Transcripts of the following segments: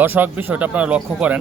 দর্শক বিষয়টা আপনারা লক্ষ্য করেন।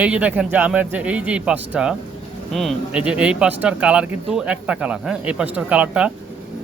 এই যে দেখেন যে আমের যে এই যে এই পাঁচটা হুম, এই যে এই পাঁচটার কালার কিন্তু একটা কালার হ্যাঁ? এই পাঁচটার কালারটা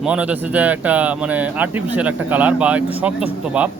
মনে হতেছে যে একটা মানে আর্টিফিশিয়াল একটা কালার বা একটু শক্ত শক্ত ভাব।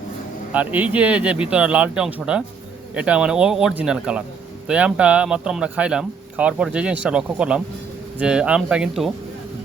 আর এই যে যে ভিতরে লালটে অংশটা, এটা মানে অরিজিনাল কালার। তো এই আমটা মাত্র আমরা খাইলাম, খাওয়ার পর যে জিনিসটা লক্ষ্য করলাম যে আমটা কিন্তু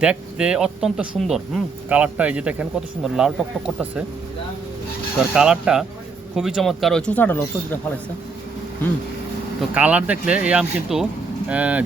দেখতে অত্যন্ত সুন্দর, হুম? কালারটা এই যে দেখেন কত সুন্দর, লাল টকটক করতেছে। তো কালারটা খুবই চমৎকার। ওই চুষাটা লোক যেটা ফালাইছে। হুম তো কালার দেখলে এই আম কিন্তু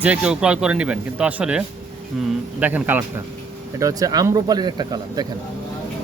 যে কেউ ক্রয় করে নেবেন কিন্তু আসলে দেখেন কালারটা। এটা হচ্ছে আম্রপালির একটা কালার দেখেন।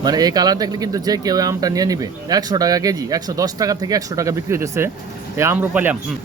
মানে এই কালার দেখলে কিন্তু যে কেউ আমটা নিয়ে নিবে। একশো টাকা কেজি একশো দশ টাকা থেকে একশো টাকা বিক্রি হতেছে এই আম্রপালি আম হুম।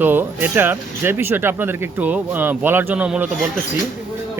তো এটার যে বিষয়টা আপনাদেরকে একটু বলার জন্য মূলত বলতেছি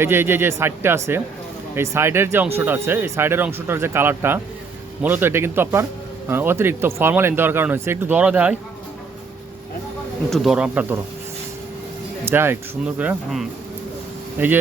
এই যে এই যে যে সাইডটা আছে এই সাইডের যে অংশটা আছে এই সাইডের অংশটার যে কালারটা মূলত এটা কিন্তু আপনার অতিরিক্ত ফর্মালিন দেওয়ার কারণ হচ্ছে একটু দরো দেয়। একটু দরো আপনার দরো দেয় একটু সুন্দর করে, হুম। এই যে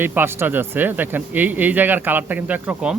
এই পাশটা যাচ্ছে দেখেন, এই এই জায়গার কালারটা কিন্তু একরকম,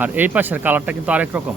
আর এই পাশের কালারটা কিন্তু আরেক রকম।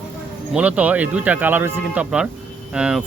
মূলত এই দুইটা কালার হয়েছে কিন্তু আপনার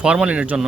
ফরমালিনের জন্য।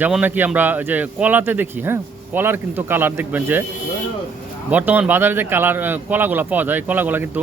যেমন নাকি আমরা যে কলাতে দেখি হ্যাঁ? কলার কিন্তু কালার দেখবেন যে, বর্তমান বাজারে যে কালার কলাগুলো পাওয়া যায় কলাগুলো কিন্তু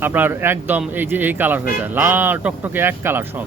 আপনার একদম এই যে এই কালার হয়ে যায়। লাল, টকটকে এক কালার সব।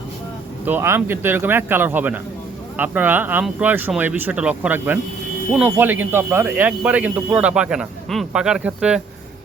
তো আম কিন্তু এরকম এক কালার হবে না। আপনারা আম ক্রয়ের সময় এই বিষয়টা লক্ষ্য রাখবেন। কোনো ফলে কিন্তু আপনার একবারে কিন্তু পুরোটা পাকে না। হুম, পাকার ক্ষেত্রে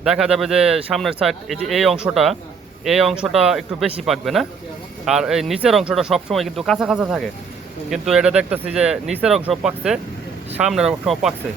দেখা যাবে যে সামনের সাইড এই যে এই অংশটা এই অংশটা একটু বেশি পাকবে না। আর এই নিচের অংশটা সবসময় কিন্তু কাঁচা কাঁচা থাকে। কিন্তু এটা দেখতেছি যে নিচের অংশ পাকছে, সামনের অংশ পাকছে।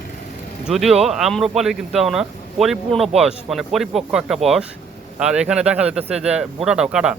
যদিও আম্রপালির কিন্তু এখন পরিপূর্ণ বয়স মানে পরিপক্ক একটা বয়স। আর এখানে দেখা যাইতেছে যে বোটাটাও কাটা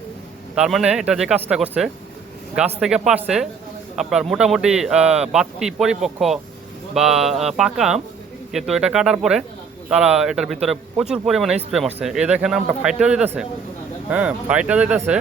তার মানে এটা যে কাজটা করছে, গাছ থেকে পারছে আপনার মোটামুটি বাত্তি পরিপক্ক বা পাকা আম, কিন্তু এটা কাটার পরে তারা এটার ভিতরে প্রচুর পরিমাণে স্প্রে মারছে। এই দেখেন আমটা ফাইটা যেতেছে হ্যাঁ ফাইটা যেতেছে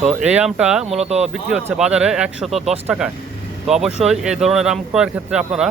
তো এই আমটা মূলত বিক্রি হচ্ছে বাজারে একশত দশ টাকায়। তো অবশ্যই এই ধরনের আম ক্রয়ের ক্ষেত্রে আপনারা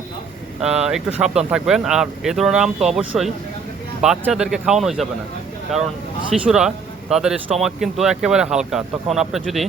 একটু সাবধান থাকবেন। আর এই ধরনের আম তো অবশ্যই বাচ্চাদেরকে খাওয়ানো যাবে না। কারণ শিশুরা তাদের স্টমাক কিন্তু একেবারে হালকা। তখন আপনি যদি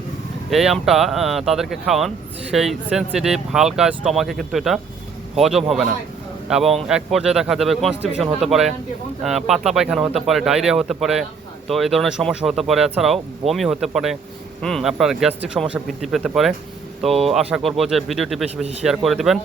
এই আমটা তাদেরকে খাওয়ান, সেই সেন্সিটিভ হালকা স্টমাকে কিন্তু এটা হজম হবে না। এবং এক পর্যায়ে দেখা যাবে কনস্টিটিউশন হতে পারে পাতলা পায়খানা হতে পারে ডায়রিয়া হতে পারে, তো এই ধরনের সমস্যা হতে পারে। এছাড়াও বমি হতে পারে, হুম, আপনার গ্যাস্ট্রিক সমস্যা বৃদ্ধি পেতে পারে। তো আশা করব যে ভিডিওটি বেশি বেশি শেয়ার করে দেবেন।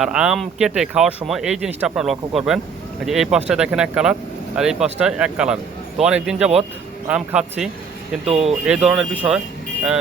আর আম কেটে খাওয়ার সময় এই জিনিসটা আপনারা লক্ষ্য করবেন, যে এই পাশটায় দেখেন এক কালার আর এই পাশটায় এক কালার তো অনেক দিন যাবৎ আম খাচ্ছি কিন্তু এই ধরনের বিষয়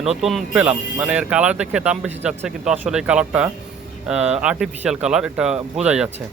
নতুন পেলাম। মানে এর কালার দেখে দাম বেশি যাচ্ছে কিন্তু আসলে এই কালারটা আর্টিফিশিয়াল কালার এটা বোঝাই যাচ্ছে।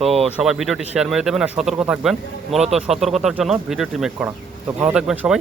তো সবাই ভিডিওটি শেয়ার মেরে দেবেন আর সতর্ক থাকবেন। মূলত সতর্কতার জন্য ভিডিওটি মেক করা। তো ভালো থাকবেন সবাই।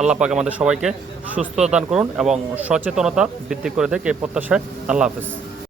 আল্লাহ পাক আমাদের সবাইকে সুস্থ দান করুন এবং সচেতনতা বৃদ্ধি করে দেখ এই প্রত্যাশায়। আল্লাহ হাফেজ।